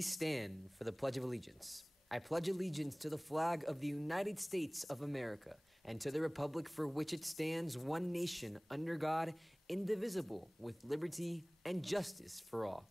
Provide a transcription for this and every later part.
stand for the Pledge of Allegiance. I pledge allegiance to the flag of the United States of America and to the republic for which it stands, one nation, under God, indivisible, with liberty and justice for all.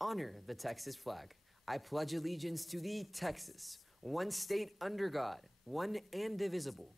Honor the Texas flag. I pledge allegiance to the Texas, one state under God, one and divisible.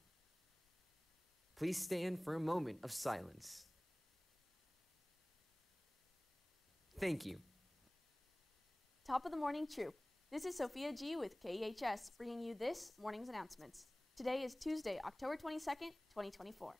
Please stand for a moment of silence. Thank you. Top of the morning troop. This is Sophia G with KEHS bringing you this morning's announcements. Today is Tuesday, October 22nd, 2024.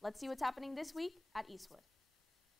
Let's see what's happening this week at Eastwood.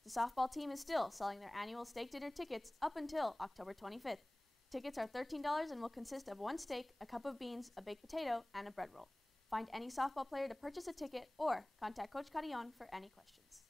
The softball team is still selling their annual steak dinner tickets up until October 25th. Tickets are $13 and will consist of one steak, a cup of beans, a baked potato, and a bread roll. Find any softball player to purchase a ticket or contact Coach Carillon for any questions.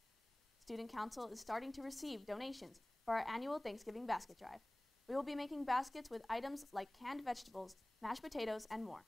Student Council is starting to receive donations for our annual Thanksgiving basket drive. We will be making baskets with items like canned vegetables, mashed potatoes, and more.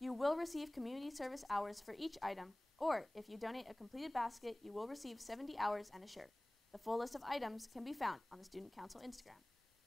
You will receive community service hours for each item, or if you donate a completed basket, you will receive 70 hours and a shirt. The full list of items can be found on the Student Council Instagram.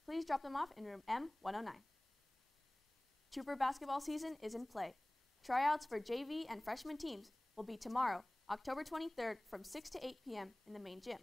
Please drop them off in room M109. Trooper basketball season is in play. Tryouts for JV and freshman teams will be tomorrow, October 23rd from 6 to 8 p.m. in the main gym.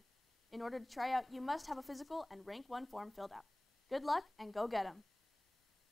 In order to try out, you must have a physical and rank 1 form filled out. Good luck and go get 'em.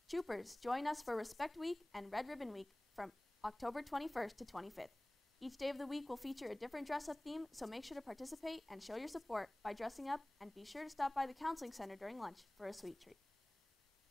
Troopers, join us for Respect Week and Red Ribbon Week from October 21st to 25th. Each day of the week will feature a different dress up theme, so make sure to participate and show your support by dressing up and be sure to stop by the counseling center during lunch for a sweet treat.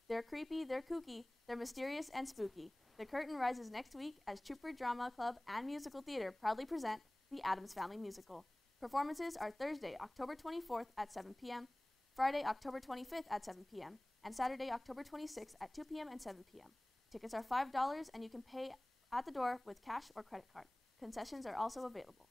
They're creepy, they're kooky, they're mysterious and spooky. The curtain rises next week as Trooper Drama Club and Musical Theater proudly present the Addams Family Musical. Performances are Thursday, October 24th at 7 p.m., Friday, October 25th at 7 p.m., and Saturday, October 26th at 2 p.m. and 7 p.m. Tickets are $5 and you can pay at the door with cash or credit card. Concessions are also available.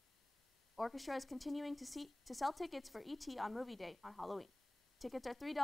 Orchestra is continuing to, see, to sell tickets for ET on movie day on Halloween. Tickets are $3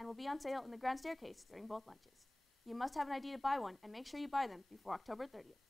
and will be on sale in the grand staircase during both lunches. You must have an ID to buy one and make sure you buy them before October 30th.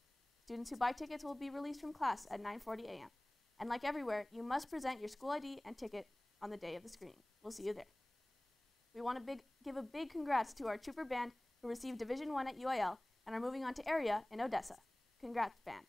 Students who buy tickets will be released from class at 9:40 a.m. And like everywhere, you must present your school ID and ticket on the day of the screening. We'll see you there. We want to big, give a big congrats to our trooper band who received Division 1 at UIL and are moving on to area in Odessa. Congrats, band.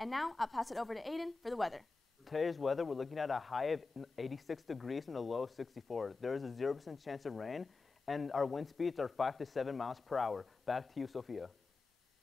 And now I'll pass it over to Aidan for the weather. For today's weather, we're looking at a high of 86 degrees and a low of 64. There is a 0% chance of rain, and our wind speeds are 5 to 7 miles per hour. Back to you, Sophia.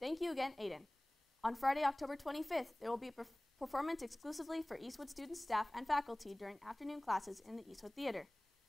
Thank you again, Aidan. On Friday, October 25th, there will be a performance exclusively for Eastwood students, staff, and faculty during afternoon classes in the Eastwood Theater.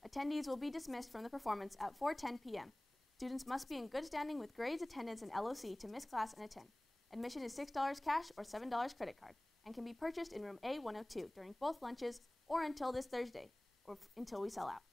Attendees will be dismissed from the performance at 4:10 p.m. Students must be in good standing with grades, attendance, and LOC to miss class and attend. Admission is $6 cash or $7 credit card and can be purchased in room A102 during both lunches or until this Thursday or until we sell out.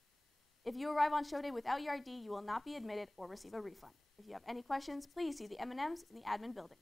If you arrive on show day without your ID, you will not be admitted or receive a refund. If you have any questions, please see the M&Ms in the admin building.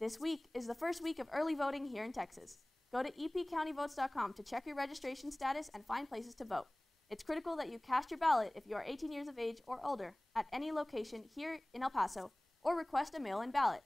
This week is the first week of early voting here in Texas. Go to epcountyvotes.com to check your registration status and find places to vote. It's critical that you cast your ballot if you are 18 years of age or older at any location here in El Paso or request a mail in ballot.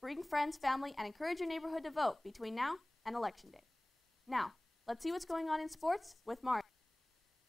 Bring friends, family, and encourage your neighborhood to vote between now and Election Day. Now, let's see what's going on in sports with Mario.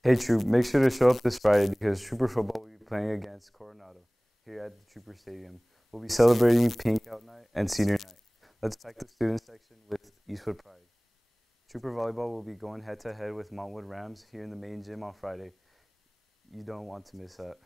Hey Troop, make sure to show up this Friday because Trooper football will be playing against Coronado here at the Trooper Stadium. We'll be celebrating Pink Out Night and Senior Night. Let's pack the student section with Eastwood Pride. Trooper Volleyball will be going head to head with Montwood Rams here in the main gym on Friday. You don't want to miss that.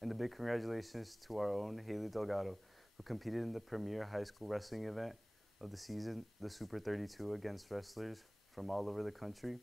And a big congratulations to our own Haley Delgado, who competed in the premier high school wrestling event of the season, the Super 32, against wrestlers from all over the country,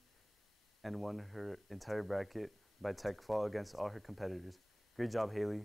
and won her entire bracket by tech fall against all her competitors. Great job, Haley.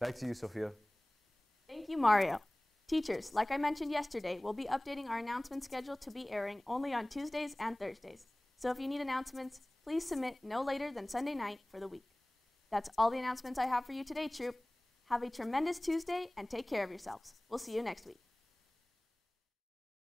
Back to you, Sophia. Thank you, Mario. Teachers, like I mentioned yesterday, we'll be updating our announcement schedule to be airing only on Tuesdays and Thursdays. So if you need announcements, please submit no later than Sunday night for the week. That's all the announcements I have for you today, Troop. Have a tremendous Tuesday and take care of yourselves. We'll see you next week.